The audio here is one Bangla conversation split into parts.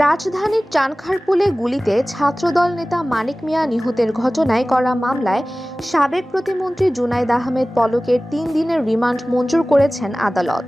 রাজধানীর চানখারপুলে গুলিতে ছাত্রদল নেতা মানিক মিয়া নিহতের ঘটনায় করা মামলায় সাবেক প্রতিমন্ত্রী জুনাইদ আহমেদ পলকের তিন দিনের রিমান্ড মঞ্জুর করেছেন আদালত।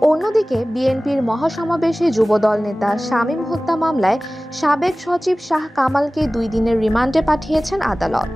অন্যদিকে, বিএনপির মহাসমাবেশে যুবদল নেতা শামীম হত্যা মামলায় সাবেক সচিব শাহ কামালকে দুই দিনের রিমান্ডে পাঠিয়েছেন আদালত।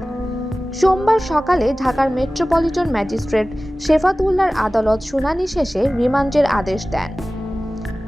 সোমবার সকালে ঢাকার মেট্রোপলিটন ম্যাজিস্ট্রেট শেফাতুল্লার আদালত শুনানি শেষে রিমান্ডের আদেশ দেন।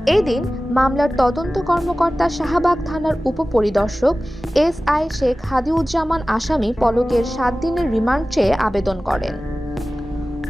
এই দিন মামলার তদন্ত কর্মকর্তা শাহবাগ থানার উপপরিদর্শক এস আই শেখ হাদিউজ্জামান আসামি পলকের সাত দিনের রিমান্ড চেয়ে আবেদন করেন।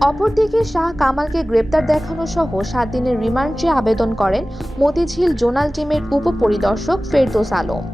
অপরদিকে শাহ কামালকে গ্রেপ্তার দেখানো সহ সাত দিনের রিমান্ড চেয়ে আবেদন করেন মতিঝিল জোনাল টিমের উপপরিদর্শক ফেরদোস আলম।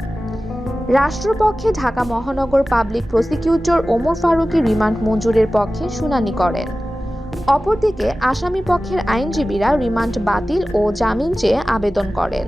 রাষ্ট্রপক্ষে ঢাকা মহানগর public prosecutor Omar Faruqui remand মঞ্জুরের পক্ষে শুনানি করেন। অপরদিকে আসামি পক্ষের আইনজীবীরা রিমান্ড বাতিল ও জামিন চেয়ে আবেদন করেন।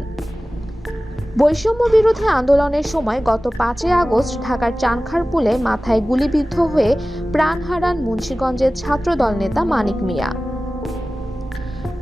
বৈষম্য বিরোধী আন্দোলনের সময় গত পাঁচই আগস্ট ঢাকার চানখারপুলে মাথায় গুলিবিদ্ধ হয়ে প্রাণ হারান মুন্সীগঞ্জের ছাত্রদল নেতা মানিক মিয়া।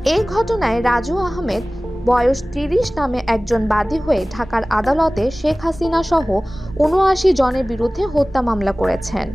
এই ঘটনায় রাজু আহমেদ, বয়স তিরিশ নামে একজন বাদী হয়ে ঢাকার আদালতে শেখ হাসিনা সহ উনআশি জনের বিরুদ্ধে হত্যা মামলা করেছেন।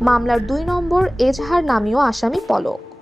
মামলার দুই নম্বর এজাহার নামীয় আসামি পলক।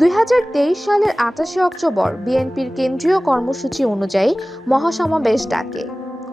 দু হাজার তেইশ সালের আঠাশে অক্টোবর বিএনপির কেন্দ্রীয় কর্মসূচি অনুযায়ী মহাসমাবেশ ডাকে।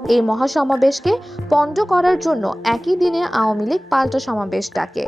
এই মহাসমাবেশকে পণ্ড করার জন্য একই দিনে আওয়ামী লীগ পাল্টা সমাবেশ ডাকে।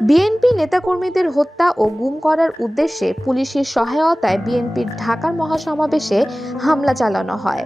বিএনপি নেতাকর্মীদের হত্যা ও গুম করার উদ্দেশ্যে পুলিশের সহায়তায় বিএনপির ঢাকার মহাসমাবেশে হামলা চালানো হয়।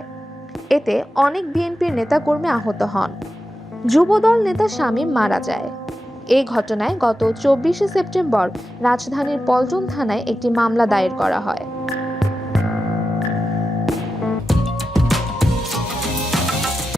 এতে অনেক বিএনপির নেতাকর্মী আহত হন। যুবদল নেতা শামীম মারা যায়। এই ঘটনায় গত চব্বিশে সেপ্টেম্বর রাজধানীর পল্টন থানায় একটি মামলা দায়ের করা হয়।